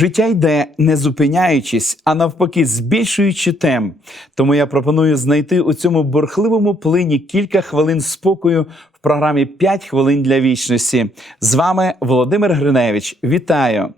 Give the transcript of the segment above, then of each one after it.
Життя йде не зупиняючись, а навпаки, збільшуючи темп. Тому я пропоную знайти у цьому бурхливому плині кілька хвилин спокою в програмі «5 хвилин для вічності. З вами Володимир Гриневич. Вітаю!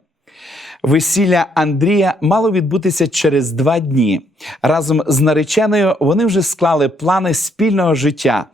Весілля Андрія мало відбутися через два дні. Разом з нареченою вони вже склали плани спільного життя,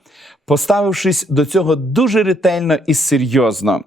поставившись до цього дуже ретельно і серйозно.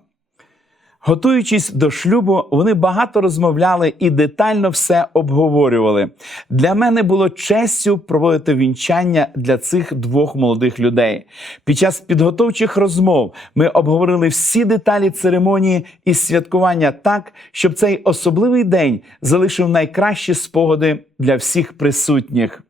Готуючись до шлюбу, вони багато розмовляли і детально все обговорювали. Для мене було честю проводити вінчання для цих двох молодих людей. Під час підготовчих розмов ми обговорили всі деталі церемонії і святкування так, щоб цей особливий день залишив найкращі спогади для всіх присутніх.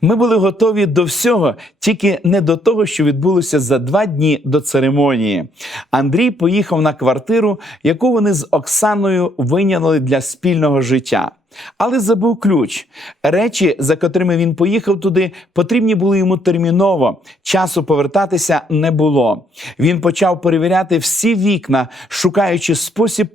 Ми були готові до всього, тільки не до того, що відбулося за два дні до церемонії. Андрій поїхав на квартиру, яку вони з Оксаною виняли для спільного життя. Але забув ключ. Речі, за котрими він поїхав туди, потрібні були йому терміново. Часу повертатися не було. Він почав перевіряти всі вікна, шукаючи спосіб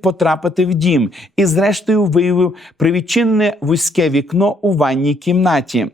потрапити в дім, і, зрештою, виявив привідчинене вузьке вікно у ванній кімнаті.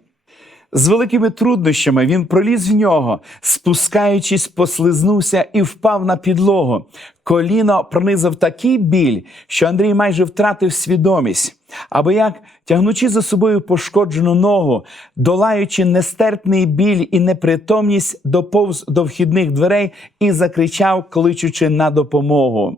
З великими труднощами він проліз в нього, спускаючись, послизнувся і впав на підлогу. Коліно пронизав такий біль, що Андрій майже втратив свідомість. Або як, тягнучи за собою пошкоджену ногу, долаючи нестерпний біль і непритомність, доповз до вхідних дверей і закричав, кличучи на допомогу.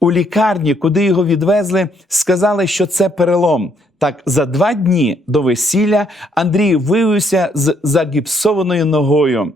У лікарні, куди його відвезли, сказали, що це перелом. Так, за два дні до весілля Андрій виявився з загіпсованою ногою.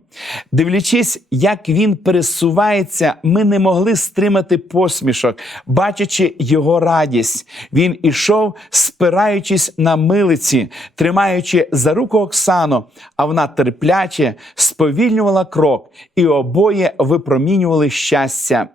Дивлячись, як він пересувається, ми не могли стримати посмішок, бачачи його радість. Він ішов, спираючись на милиці, тримаючи за руку Оксану, а вона терпляче сповільнювала крок, і обоє випромінювали щастя.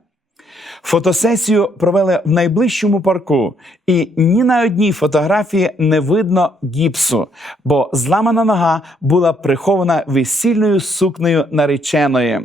Фотосесію провели в найближчому парку, і ні на одній фотографії не видно гіпсу, бо зламана нога була прихована весільною сукнею нареченої.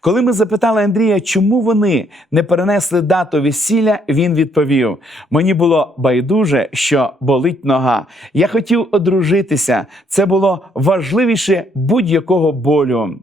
Коли ми запитали Андрія, чому вони не перенесли дату весілля, він відповів: мені було байдуже, що болить нога. Я хотів одружитися. Це було важливіше будь-якого болю.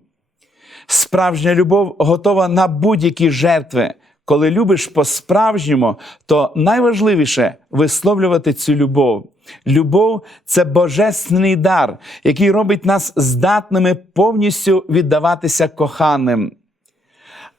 Справжня любов готова на будь-які жертви. Коли любиш по-справжньому, то найважливіше висловлювати цю любов. Любов це божественний дар, який робить нас здатними повністю віддаватися коханим.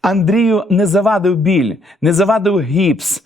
Андрію не завадив біль, не завадив гіпс,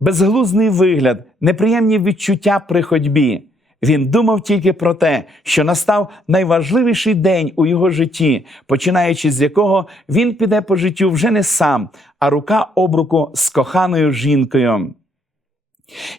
безглузний вигляд, неприємні відчуття при ходьбі. Він думав тільки про те, що настав найважливіший день у його житті, починаючи з якого він піде по життю вже не сам, а рука об руку з коханою жінкою.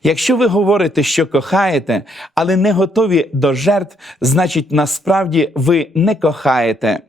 Якщо ви говорите, що кохаєте, але не готові до жертв, значить насправді ви не кохаєте.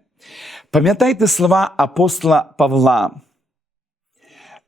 Пам'ятайте слова апостола Павла.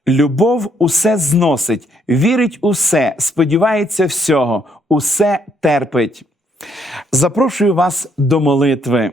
Любов усе зносить, вірить усе, сподівається всього, усе терпить. Запрошую вас до молитви.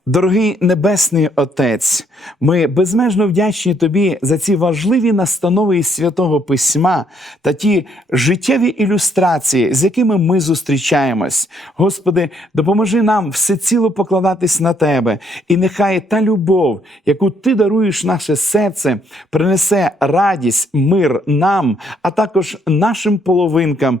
Дорогий Небесний Отець, ми безмежно вдячні Тобі за ці важливі настанови із святого Письма та ті життєві ілюстрації, з якими ми зустрічаємось. Господи, допоможи нам всеціло покладатись на Тебе, і нехай та любов, яку Ти даруєш наше серце, принесе радість, мир нам, а також нашим половинкам,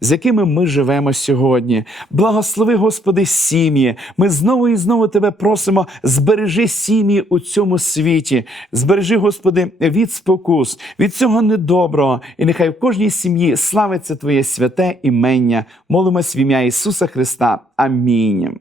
з якими ми живемо сьогодні. Благослови, Господи, сім'ї. Ми знову і знову Тебе просимо просимо, збережи сім'ї у цьому світі, збережи, Господи, від спокус, від цього недоброго, і нехай в кожній сім'ї славиться Твоє святе імення. Молимось в ім'я Ісуса Христа. Амінь.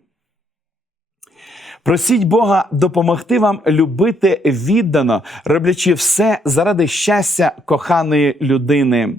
Просіть Бога допомогти вам любити віддано, роблячи все заради щастя коханої людини.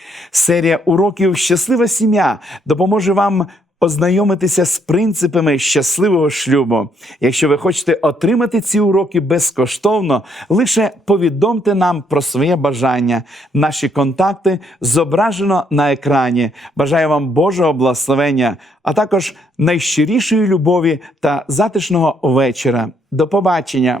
Серія уроків Щаслива сім'я допоможе вам ознайомитися з принципами щасливого шлюбу. Якщо ви хочете отримати ці уроки безкоштовно, лише повідомте нам про своє бажання. Наші контакти зображено на екрані. Бажаю вам Божого благословення, а також найщирішої любові та затишного вечора. До побачення!